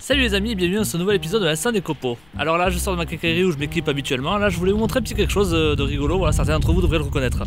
Salut les amis, bienvenue dans ce nouvel épisode de la scène des copeaux. Alors là, je sors de ma quincaillerie où je m'équipe habituellement. Là, je voulais vous montrer un petit quelque chose de rigolo. Voilà, certains d'entre vous devraient le reconnaître.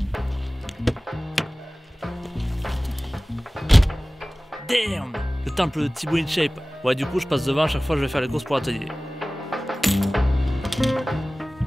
Damn Le temple de Thibaut in Shape. Ouais, du coup, je passe devant à chaque fois que je vais faire les courses pour l'atelier.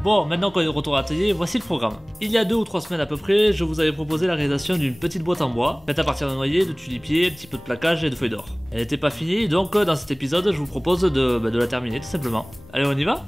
Bon, maintenant qu'on est de retour à l'atelier, voici le programme. Il y a deux ou trois semaines à peu près, je vous avais proposé la réalisation d'une petite boîte en bois, faite à partir d'un noyer, de tulipiers, un petit peu de plaquage et de feuilles d'or. Elle n'était pas finie, donc dans cet épisode, je vous propose de, bah, de la terminer tout simplement. Allez, on y va?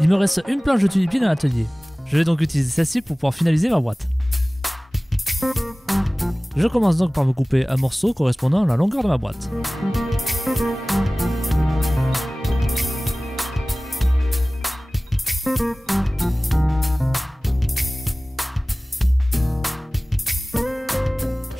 Il me reste une planche de tulipiers dans l'atelier. Je vais donc utiliser celle-ci pour pouvoir finaliser ma boîte. Je commence donc par me couper un morceau correspondant à la longueur de ma boîte.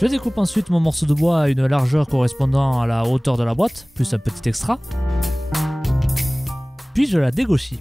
Je découpe ensuite mon morceau de bois à une largeur correspondant à la hauteur de la boîte, plus un petit extra. Puis je la dégauchis.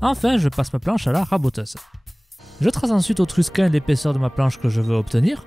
Enfin, je passe ma planche à la raboteuse. Je trace ensuite au trusquin l'épaisseur de ma planche que je veux obtenir.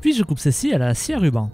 Puis je coupe celle-ci à la scie à ruban.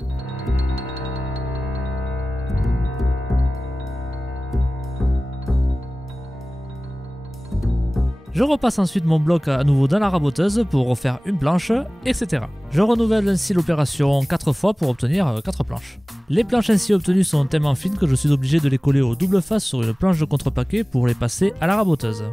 Je repasse ensuite mon bloc à nouveau dans la raboteuse pour refaire une planche, etc. Je renouvelle ainsi l'opération 4 fois pour obtenir 4 planches. Les planches ainsi obtenues sont tellement fines que je suis obligé de les coller au double face sur une planche de contrepaquet pour les passer à la raboteuse.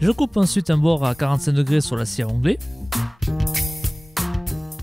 Je coupe ensuite un bord à 45 degrés sur la scie à onglet.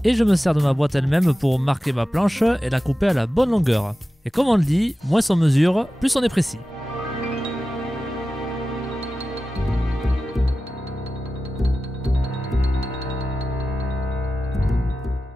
Et je me sers de ma boîte elle-même pour marquer ma planche et la couper à la bonne longueur. Et comme on le dit, moins on mesure, plus on est précis.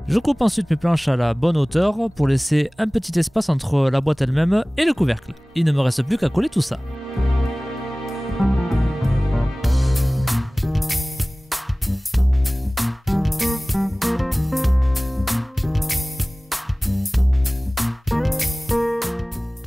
Je coupe ensuite mes planches à la bonne hauteur pour laisser un petit espace entre la boîte elle-même et le couvercle. Il ne me reste plus qu'à coller tout ça.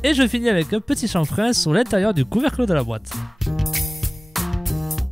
Et je finis avec un petit chanfrein sur l'intérieur du couvercle de la boîte.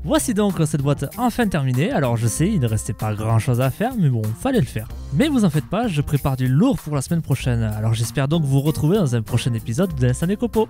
Voici donc cette boîte enfin terminée, alors je sais, il ne restait pas grand chose à faire, mais bon, fallait le faire. Mais vous en faites pas, je prépare du lourd pour la semaine prochaine, alors j'espère donc vous retrouver dans un prochain épisode de l'Instant des Copeaux.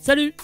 Salut